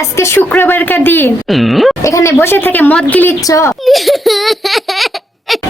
আজকে শুক্রবার শুক্রবারকার দিন। এখানে বসে থেকে মদ গিলিচ্ছ।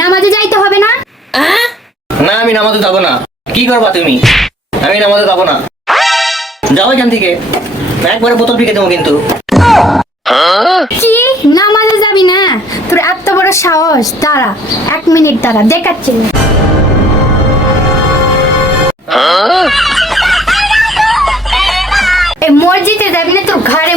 নামাজে যাইতে হবে না? না আমি নামাজে যাব না। কি করবা তুমি? আমি নামাজে যাব না। যাও এখান থেকে। একবারে বোতল ফিকে দেবো কিন্তু। নামাজে যাবি না? তোর এত বড় সাহস। দাঁড়া এক মিনিট দাঁড়া দেখাচ্ছি।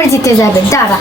ঘরে মসজিদে যাবে। দাঁড়া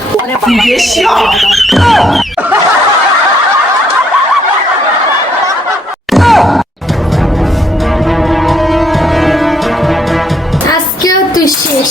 আজকেও তুই শেষ।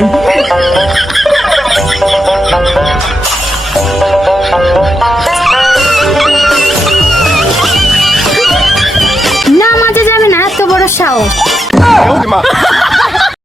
নামাজে বড় সাহস